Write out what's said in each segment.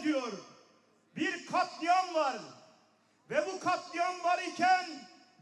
ediyor. Bir katliam var. Ve bu katliam var iken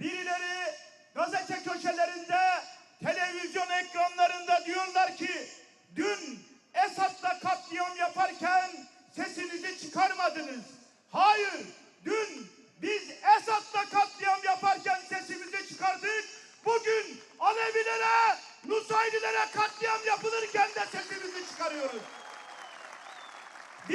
birileri gazete köşelerinde, televizyon ekranlarında diyorlar ki dün Esad'la katliam yaparken sesinizi çıkarmadınız.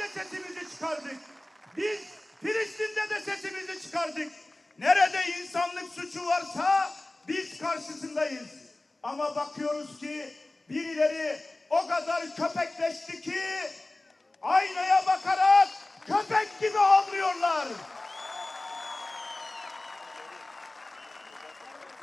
De sesimizi çıkardık. Biz Filistin'de de sesimizi çıkardık. Nerede insanlık suçu varsa biz karşısındayız. Ama bakıyoruz ki birileri o kadar köpekleşti ki aynaya bakarak köpek gibi havlıyorlar.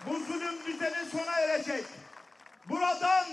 Bu zulüm düzeni sona erecek. Buradan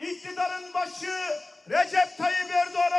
iktidarın başı Recep Tayyip Erdoğan'a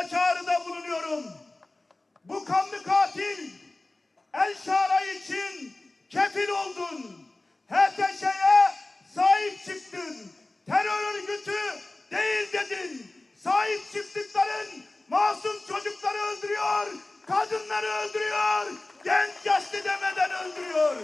dedin. Sahip çıktıkların masum çocukları öldürüyor, kadınları öldürüyor, genç yaşlı demeden öldürüyor.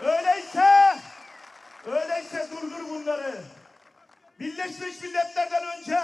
Öyleyse, öyleyse durdur bunları. Birleşmiş Milletler'den önce,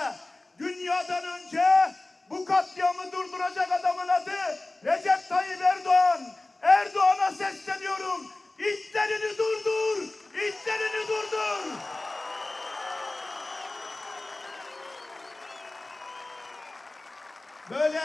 Böyle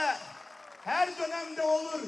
her dönemde olur.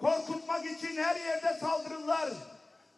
Korkutmak için her yerde saldırırlar.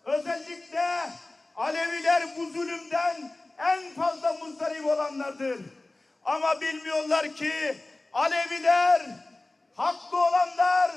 Özellikle Aleviler bu zulümden en fazla muzdarip olanlardır. Ama bilmiyorlar ki Aleviler, haklı olanlar,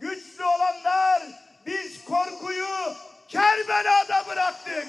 güçlü olanlar biz korkuyu Kerbela'da bıraktık.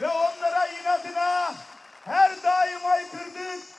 Ve onlara inadına her daim haykırdık,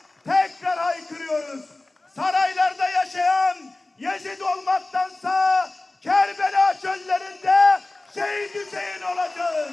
olmaktansa Kerbela çöllerinde şehit Hüseyin olacağız.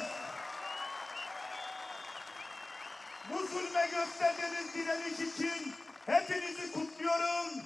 Bu zulme gösterdiğiniz direniş için hepinizi kutluyorum.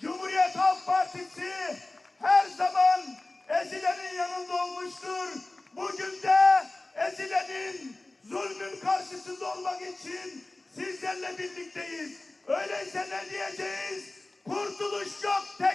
Cumhuriyet Halk Partisi her zaman ezilenin yanında olmuştur. Bugün de ezilenin zulmün karşısında olmak için sizlerle birlikteyiz. Öyleyse ne diyeceğiz? Kurtuluş yok tek